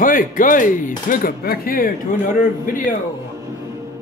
Hi guys, welcome back here to another video.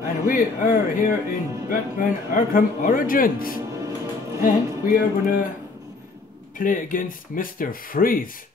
And we are here in Batman Arkham Origins. And we are gonna play against Mr. Freeze.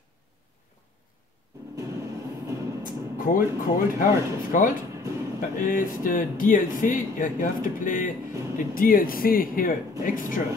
Cold Cold Heart it's called. That is the DLC you have to play the DLC here extra.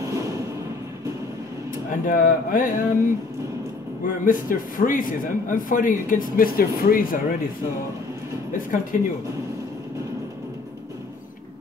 And uh, I am where Mr. Freeze is. I'm, I'm fighting against Mr. Freeze already, so let's continue.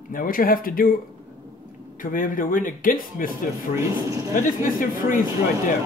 Now what you have to do to be able to win against Mr. Freeze, that is Mr. Freeze right there.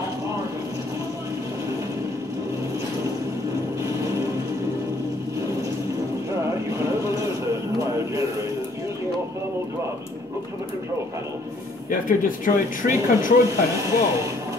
You can overload those cryogenerators using your thermal gloves. Look for the control panel. You have to destroy three control panels. Whoa.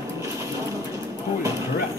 Holy crap.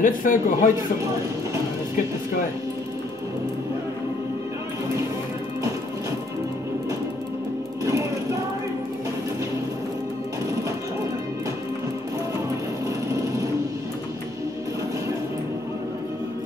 Let's uh, go hide somewhere. Let's get this guy.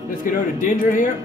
Let's get out of danger here.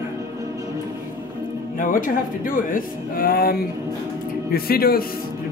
Now what you have to do is, um, you see those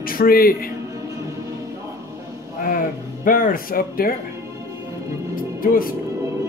three uh, bars up there? Those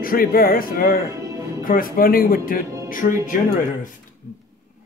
three bars are corresponding with the three generators.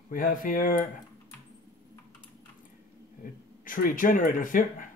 We have here three generators here.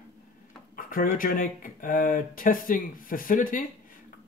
Cryogenic uh, testing facility,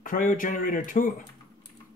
cryogenerator 2,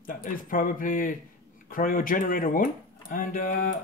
that is probably cryogenerator 1, and uh,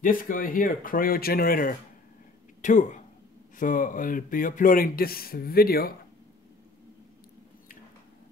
this guy here, cryogenerator 2. So I'll be uploading this video.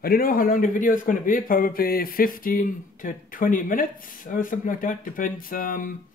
I don't know how long the video is going to be, probably 15 to 20 minutes or something like that, depends. Um,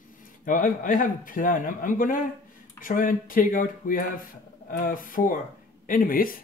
no, I, I have a plan. I'm, I'm going to try and take out, we have uh, four enemies,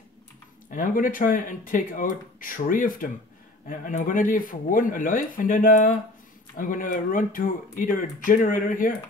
and I'm going to try and take out three of them. And, and I'm going to leave one alive, and then uh, I'm going to run to either generator here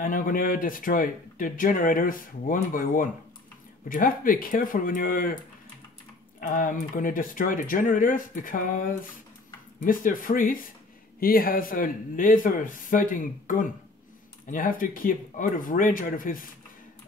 and I'm gonna destroy the generators one by one. But you have to be careful when you're um, gonna destroy the generators because Mr. Freeze, he has a laser sighting gun. And you have to keep out of range out of his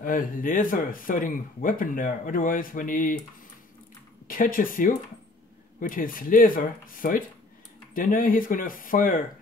uh, laser sighting weapon there. Otherwise, when he catches you with his laser sight, then uh, he's gonna fire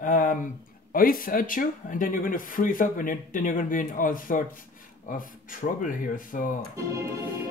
um, ice at you and then you're going to freeze up and then you're going to be in all sorts of trouble here so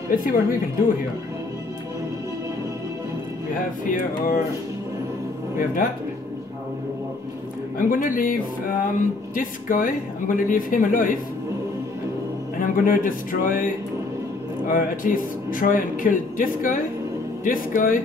let's see what we can do here have here or we have that I'm going to leave um, this guy I'm going to leave him alive and I'm going to destroy or at least try and kill this guy this guy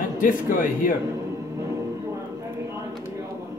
and this guy here.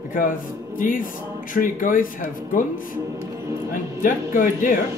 Because these three guys have guns and that guy there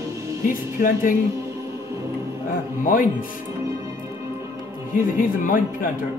he's planting uh, mines he's, he's a mine planter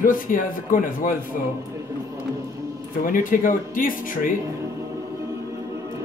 plus he has a gun as well so so when you take out these three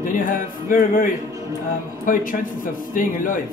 then you have very very um, high chances of staying alive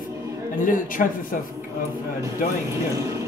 and little chances of, of uh, dying here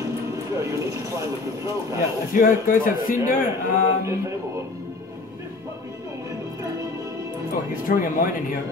yeah, if you guys have seen there, um, oh, he's throwing a mine in here.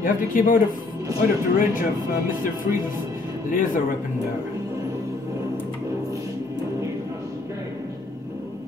You have to keep out of out of the range of uh, Mr. Freeze's laser weapon there.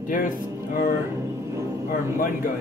There's our our mine guy.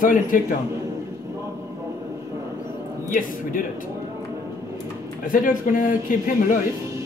Silent takedown. Yes, we did it. I said I was gonna keep him alive.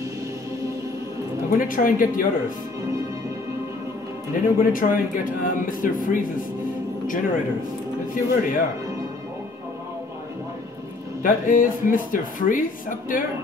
Gonna try and get the others. And then I'm gonna try and get um, Mr. Freeze's generators. Let's see where they are. That is Mr. Freeze up there.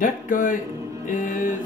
That guy is...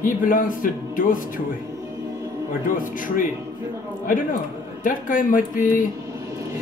He belongs to those two. Or those three. I don't know. That guy might be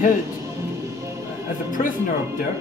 held as a prisoner up there.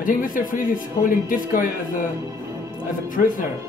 I think Mr. Freeze is holding this guy as a as a prisoner.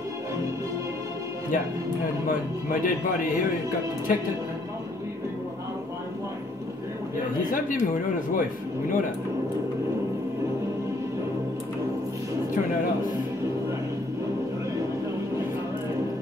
Yeah, and my, my dead body here got detected. Yeah, he's not leaving without his wife. We know that. Let's turn that off.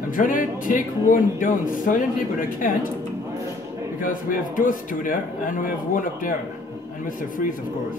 I'm trying to take one down silently, but I can't. Because we have those two there, and we have one up there. And Mr. Freeze, of course.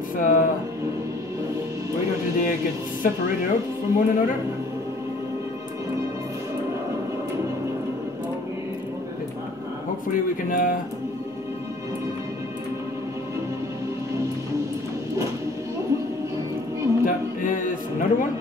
It's, uh... Wait until they get separated out from one another. Hopefully we can, uh... That is another one.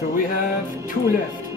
So we have two left.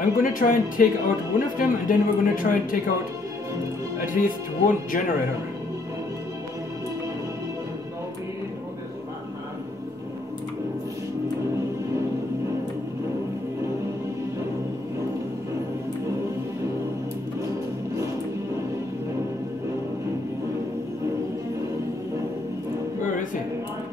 I'm gonna try and take out one of them and then we're gonna try and take out at least one generator.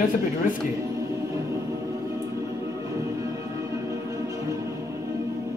That's a bit risky.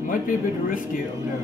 Might be a bit risky up there.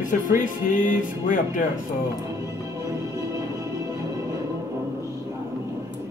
Mr. Freeze, he's way up there, so.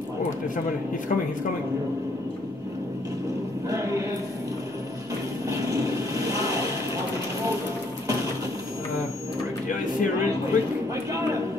Oh, there's somebody. He's coming, he's coming. Here real quick.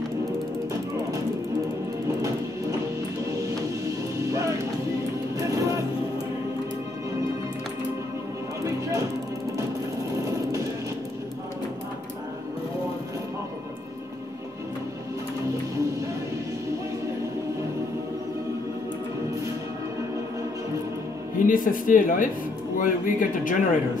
He needs to stay alive while we get the generators.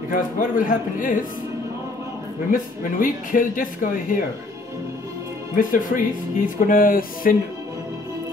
Because what will happen is, when, when we kill this guy here, Mr. Freeze, he's gonna send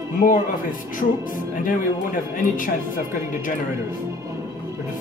more of his troops, and then we won't have any chances of getting the generators.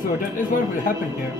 So that is what will happen here.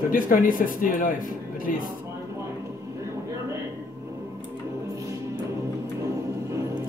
So this guy needs to stay alive, at least.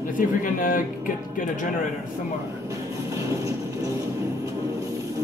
Let's see if we can uh, get get a generator somewhere.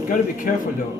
Gotta be careful though.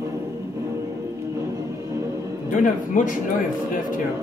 Don't have much life left here.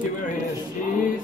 See where he is. He's.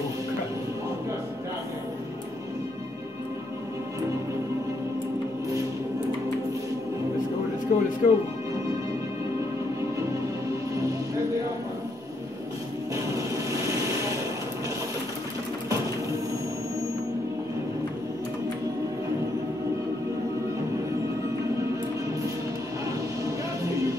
Oh crap. Let's go, let's go, let's go.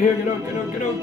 Out here, get out, get out, get out.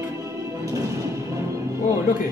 Oh, looky.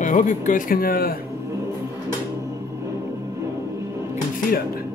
I hope you guys can uh, can see that.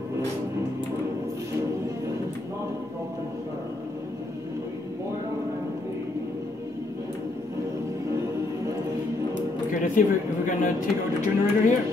Okay, let's see if, we, if gonna take out the generator here.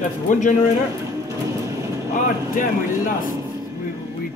That's one generator. Oh damn, we lost. We we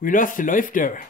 we lost a life there.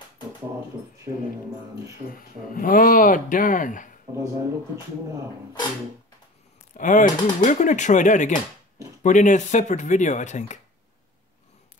Oh darn. But as I look at you now, feel All right, we, we're gonna try that again, but in a separate video, I think.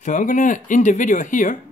So I'm gonna end the video here,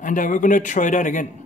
and uh, we're gonna try that again.